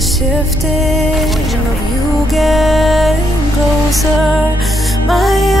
the shifting of you getting closer. My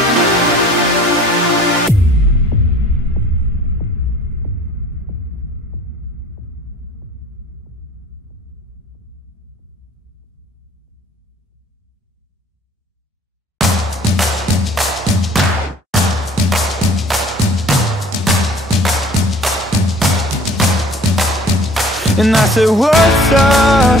And I said, what's up?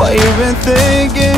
What you been thinking?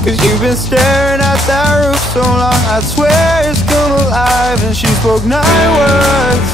Cause you've been staring at that roof so long I swear it's come alive And she spoke nine words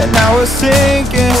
And now it's sinking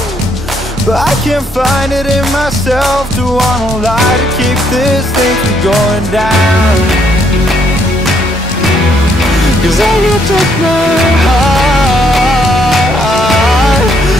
But I can't find it in myself To wanna lie to keep this thing from going down Cause I you took my heart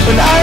And I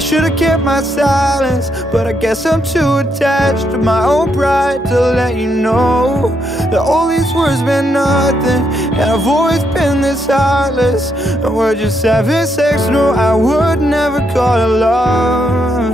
I should've kept my silence But I guess I'm too attached to my own pride To let you know That all these words meant nothing And I've always been this heartless. And we're just having sex No, I would never call it love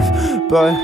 But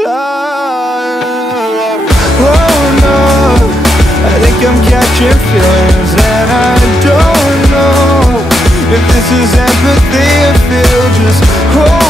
love. Oh no I think I'm catching feelings and I don't know If this is empathy or feel Just hold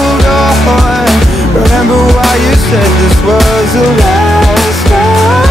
why you said this was the last time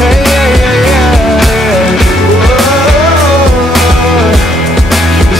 Hey, yeah, yeah, yeah.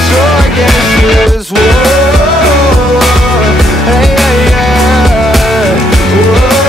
So I guess it's whoa, hey, yeah, yeah, whoa,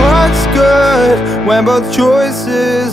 What's good? when both choices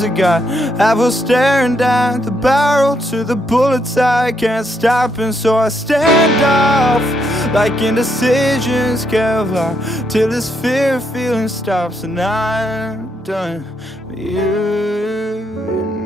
I was staring down the barrel to the bullets I can't stop, and so I stand off like indecisions Kevlar till this fear feeling stops, and I'm done. You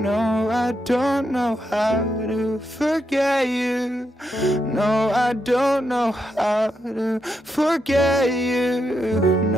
know I don't know how to forget you. No, I don't know how to forget you.